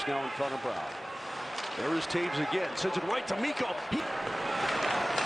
Toews now in front of Brown. There is Toews again. Sends it right to Miko. He...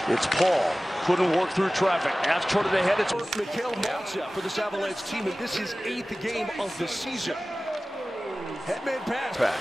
It's Paul. Couldn't work through traffic. Avs charted ahead. It's Mikhail Maltsev for this Avalanche team, and this is eighth game of the season. Headman pass. Back.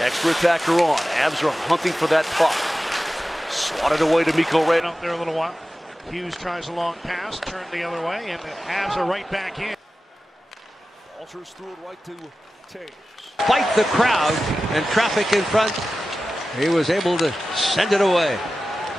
Extra attacker on. Avs are hunting for that puck. Swatted away to Miko right out there a little while. Hughes tries a long pass, turned the other way, and the Avs are right back in. Walters threw it right to Toews. Fight the crowd and traffic in front. He was able to send it away.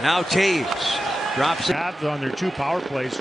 Now Toews drops it. on their two power plays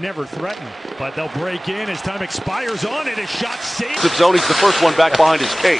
never threaten, but they'll break in as time expires on it. A shot saved. Zoni's the first one back behind his cage.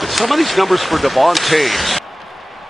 But some of these numbers for Devon Toews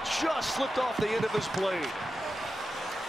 just slipped off the end of his blade.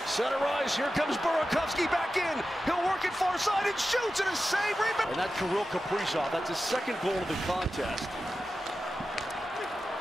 Center rise, here comes Burakovsky back in. He'll work it far side and shoots, and a save rebound. And that Kirill Kaprizov, that's his second goal of the contest.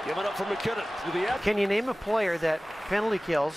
Giving up for MacKinnon to the end. Can you name a player that penalty kills,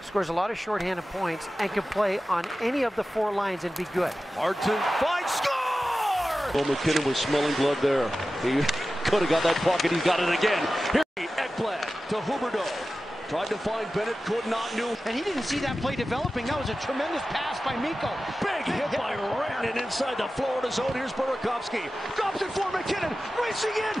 scores a lot of shorthanded points, and can play on any of the four lines and be good? Martin finds score! Well, MacKinnon was smelling blood there. He could have got that puck, and he got it again. Here, Ekblad to Huberdeau. Tried to find Bennett, could not, knew. And he didn't see that play developing. That was a tremendous pass by Miko. Big, Big hit, hit by Rantanen inside the Florida zone. Here's Burakovsky. Drops it for MacKinnon. Racing in,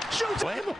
shoots him.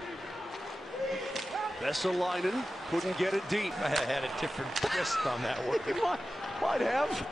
Vesalainen couldn't get it deep. I had a different twist on that one. might, might have.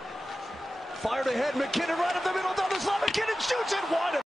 Fired ahead, MacKinnon right up the middle, down the slot. MacKinnon shoots it wide.